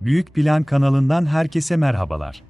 Büyük Plan kanalından herkese merhabalar.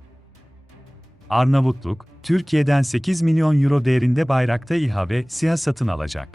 Arnavutluk, Türkiye'den 8 milyon euro değerinde bayrakta İHA ve SİHA satın alacak.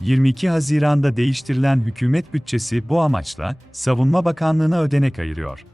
22 Haziran'da değiştirilen hükümet bütçesi bu amaçla Savunma Bakanlığı'na ödenek ayırıyor.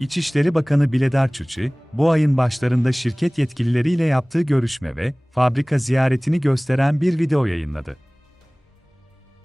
İçişleri Bakanı Biledar Çuçi, bu ayın başlarında şirket yetkilileriyle yaptığı görüşme ve fabrika ziyaretini gösteren bir video yayınladı.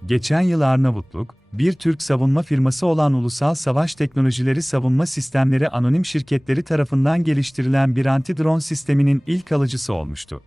Geçen yıl Arnavutluk, bir Türk savunma firması olan Ulusal Savaş Teknolojileri Savunma Sistemleri Anonim Şirketleri tarafından geliştirilen bir anti-drone sisteminin ilk alıcısı olmuştu.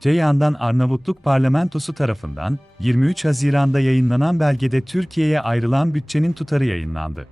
Te yandan Arnavutluk Parlamentosu tarafından 23 Haziran'da yayınlanan belgede Türkiye'ye ayrılan bütçenin tutarı yayınlandı.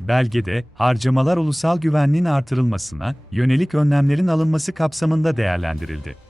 Belgede, harcamalar ulusal güvenliğin artırılmasına yönelik önlemlerin alınması kapsamında değerlendirildi.